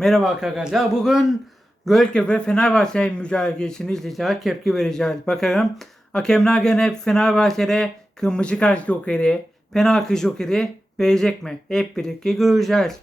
Merhaba arkadaşlar. Bugün Göltepe Fenerbahçe mücadelesini izleyeceğiz. Tepki vereceğiz. Bakalım. Hakemler gene hep Fenerbahçe'de kırmızı kart jokeri, penaltı jokeri verecek mi? Hep birlikte göreceğiz.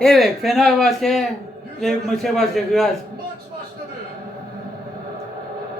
Evet Fenerbahçe ve maça başlayacağız. Maç başladı.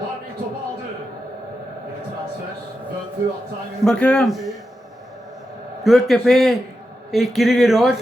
Harvey topu aldı. Transfer. Döndü. Bakalım. Göltepe'ye etkili geliyor.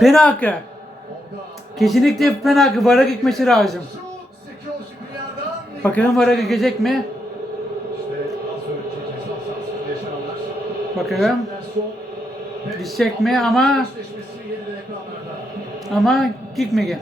Penaltı. Kesinlikle penaltı. Vara gitmesi lazım. Bakalım vara gidecek mi? Bakalım. Gidecek mi ama ama gitmedi.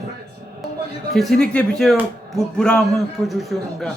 Kesinlikle bir şey yok bu Brown'un pozisyonunda.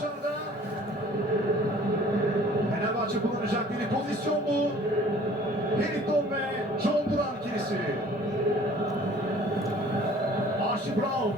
Brown,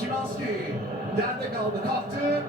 Şimanski yerde kaldı, kalktı.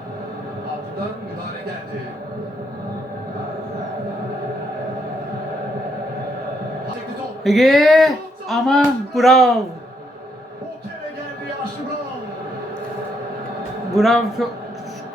Ardından müdahale geldi. Ege aman Archie Brown. Brown çok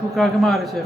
kurtardı maalesef.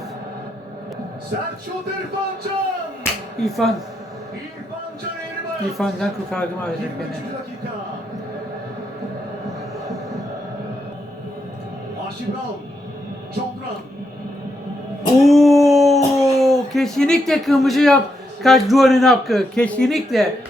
Selçuk İrfan Can. İrfan, İrfan Can Eğribayat. İrfan'dan kurtardı maalesef 23. beni. Archie Brown. John Brown. Oo, kesinlikle kırmızı yap. Kaç duvarın hakkı. Kesinlikle.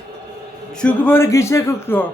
Çünkü böyle geçe kokuyor.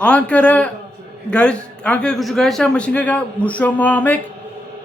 Ankara Garış, Ankara gücü Garışan maçında Muşo Muhammed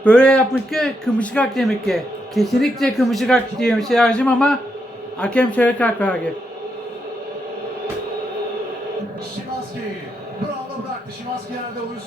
böyle yapmış ki kırmızı kart demek ki. Kesinlikle kırmızı kart diye lazım ama hakem sarı kart verdi. Şimanski. Brown'a bıraktı. Şimanski yerde oyun.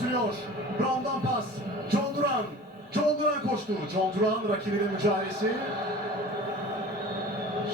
Brown'dan pas. John Duran. John Duran koştu. John Duran rakibiyle mücadelesi.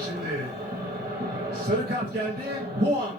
Şimdi sarı kart geldi. Puan.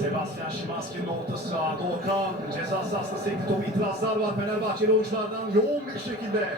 Sebastian Şimanski'nin orta saha. Doğukan ceza sahasında sekti topu itirazlar var Fenerbahçeli oyunculardan yoğun bir şekilde.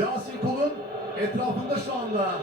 Yasin Kol'un etrafında şu anda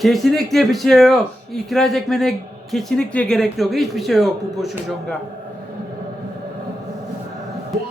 Kesinlikle bir şey yok. İtiraz etmene kesinlikle gerek yok. Hiçbir şey yok bu pozisyonda.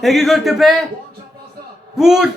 Ege Göktepe. Vur.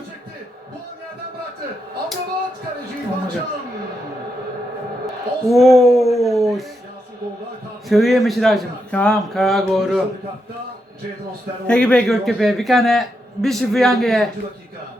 Oo. Söyleyemesi lazım. Tamam karar doğru. Sarı kartta Ceyhun Osterwolde Peki be geçiyor. Göktepe bir tane bir sıfır yangıya. 29. dakika. Solda Şimanski var.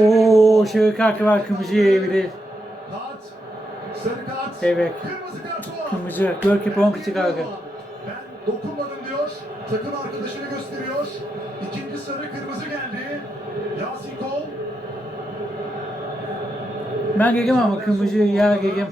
Oo sarı kart var kırmızı yiyebilir. Kart. Sarı kart. Evet. Kırmızı kart var. Kırmızı. Göktepe 10 kişi kaldı. Ben dokunmadım diyor. Takım arkadaşını gösteriyor. İkinci sarı kırmızı geldi. Yasin Kol. Ben gegim ama kırmızı ya gegim.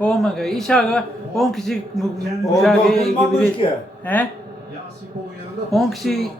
Olmadı. İnşallah 10 kişi mücadeleye ki. He? Yasin Kol'un yanında. 10 kişi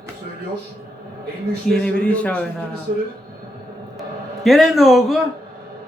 söylüyor. 53 yenebilir söylüyor. inşallah İkinci ha. sarı. Gene ne oldu?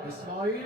İsmail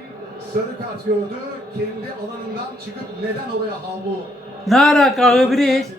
sarı kart gördü. Kendi alanından çıkıp neden oraya havlu Ne alaka alabiliriz?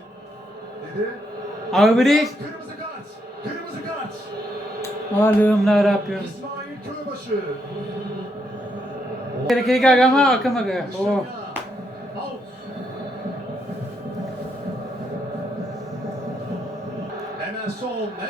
dedi. Alabiliriz. Kırmızı kart. Kırmızı kart. Allah'ım ne yapıyorum. İsmail Köybaşı. Gerekli ama akamadı. Oh.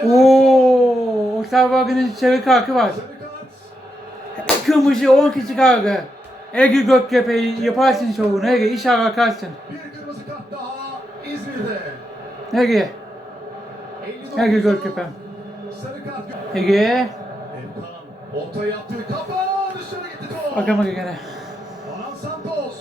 Oo, Osterwagner'in sarı kartı var. Sarı kart. Kırmızı 10 kişi kaldı. Ege Göktepe'yi yaparsın şovunu Ege inşallah kalsın. Bir kırmızı kart daha İzmir'de. Ege, 59. Ege Göktepe'm. Sarı kart. gö- Ege, orta yaptı. Kafa dışarı gitti bakamadı gene. Santos.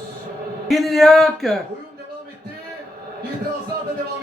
Yok ki? Oyun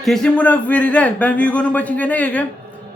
Kesin buna verirler. Ben Vigo'nun başında ne dedim?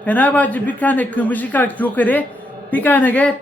Fenerbahçe bir tane kırmızı kart jokeri, bir tane de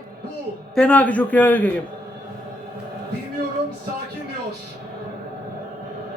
penaltı jokeri dedim. Dinliyorum sakin diyor.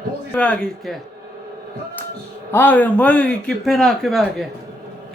Pozisyon. Vergi ilke. Abi var iki penaltı vergi.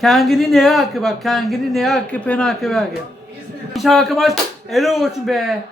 Kendini neye hakkı bak, kendini neye hakkı penaltı vergi. İzmir'de. İnşallah maç ele olsun be.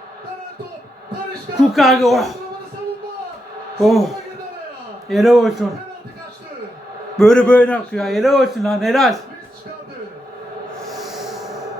Kukardı, oh. Oh. Ele olsun. Böyle böyle yapıyor. Ele olsun lan helal.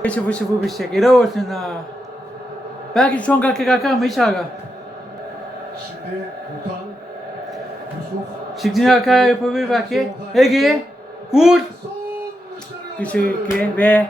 0 0 bir şey. Helal olsun ha. Belki son dakika kalkar mı hiç ara. Şimdi Furkan. Yusuf. Çıktığını arkaya yapabilir belki. Ege. Vur. Vurdu. iki ve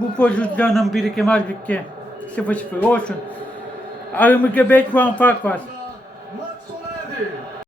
bu pozisyonun birikimi az bitti. 0 0 olsun. Aramızda 5 puan fark var.